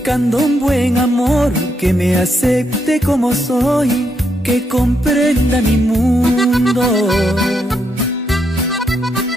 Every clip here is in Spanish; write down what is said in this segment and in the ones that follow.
buscando un buen amor que me acepte como soy, que comprenda mi mundo,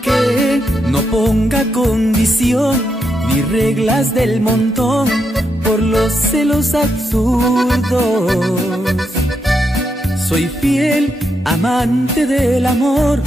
que no ponga condición ni reglas del montón por los celos absurdos. Soy fiel amante del amor,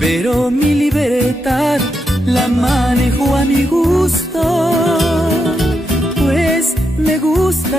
pero mi libertad la manejo a mi gusto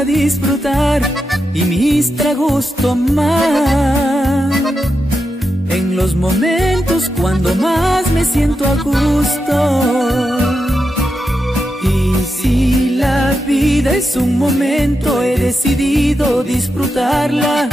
disfrutar y mis tragos tomar. En los momentos cuando más me siento a gusto. Y si la vida es un momento, he decidido disfrutarla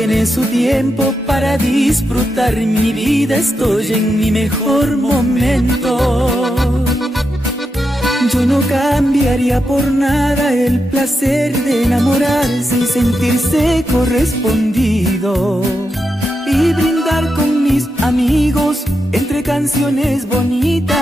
tiene su tiempo para disfrutar mi vida, estoy en mi mejor momento. Yo no cambiaría por nada el placer de enamorarse y sentirse correspondido. Y brindar con mis amigos entre canciones bonitas.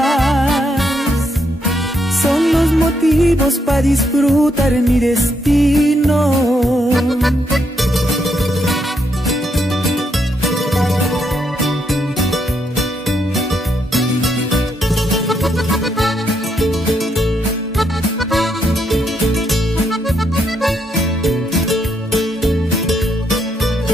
Son los motivos para disfrutar mi destino.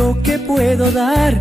Lo que puedo dar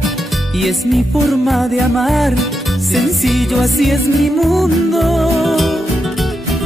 y es mi forma de amar. Sencillo, así es mi mundo.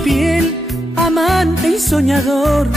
Fiel, amante y soñador,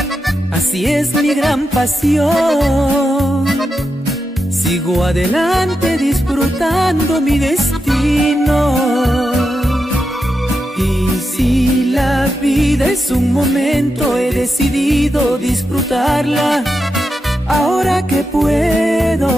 así es mi gran pasión. Sigo adelante disfrutando mi destino. Y si la vida es un momento, he decidido disfrutarla ahora que puedo.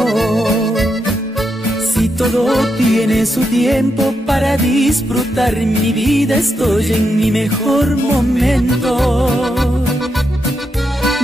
Si todo tiene su tiempo para disfrutar mi vida, estoy en mi mejor momento.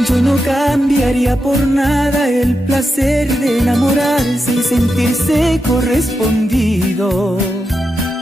Yo no cambiaría por nada el placer de enamorarse y sentirse correspondido.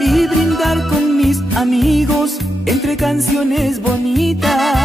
Y brindar con mis amigos entre canciones bonitas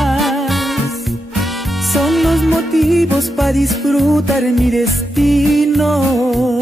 motivos para disfrutar mi destino.